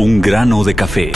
Un grano de café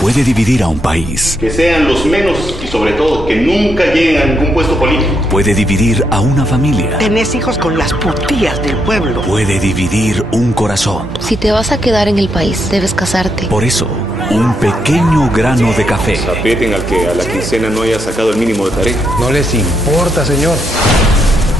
puede dividir a un país. Que sean los menos y sobre todo que nunca lleguen a ningún puesto político. Puede dividir a una familia. Tenés hijos con las putías del pueblo. Puede dividir un corazón. Si te vas a quedar en el país, debes casarte. Por eso, un pequeño grano de café. Aprieten al que a la quincena no haya sacado el mínimo de tarea. No les importa, señor.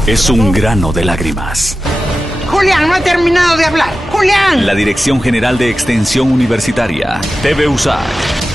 Es un grano de lágrimas. Julián, no he terminado de hablar. Julián. La Dirección General de Extensión Universitaria, TV USAC,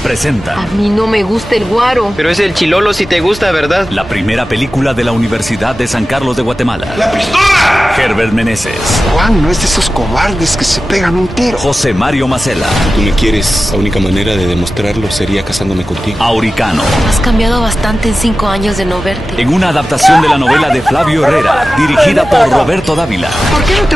presenta A mí no me gusta el guaro. Pero es el chilolo si te gusta, ¿verdad? la primera película de la Universidad de San Carlos de Guatemala. ¡La pistola! Herbert Meneses, Juan no es de esos cobardes que se pegan un tiro. José Mario Macela, tú me quieres, la única manera de demostrarlo sería casándome contigo. Auricano, Has cambiado bastante en cinco años de no verte. en una adaptación de la novela de Flavio Herrera, dirigida por Roberto Dávila. ¿Por qué no te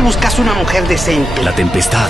buscas una mujer decente? La Tempestad,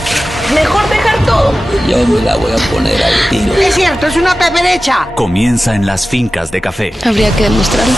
Mejor dejar todo. Yo me la voy a poner al tiro. Es cierto, es una peperecha. comienza en las fincas de café. Habría que demostrarlo.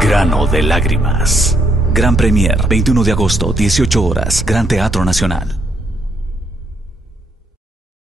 Grano de lágrimas. Gran Premier, 21 de agosto, 18 horas, Gran Teatro Nacional.